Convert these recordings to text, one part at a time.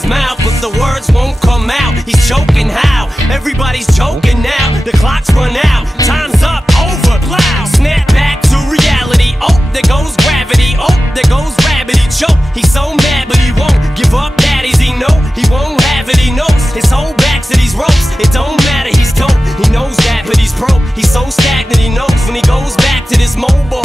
his mouth, but the words won't come out. He's choking how? Everybody's choking now. The clock's run out. Time's up. Over. plow. Snap back to reality. Oh, there goes gravity. Oh, there goes gravity. Choke. He's so mad, but he won't give up. Daddies, he know he won't have it. He knows his whole back to these ropes. It don't matter. He's dope. He knows that, but he's broke. He's so stagnant. He knows when he goes back to this mobile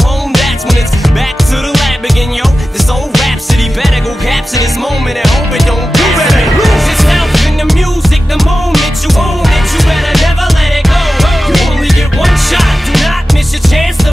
home. That's when it's back to the lab again, yo. This old rhapsody better go capture this moment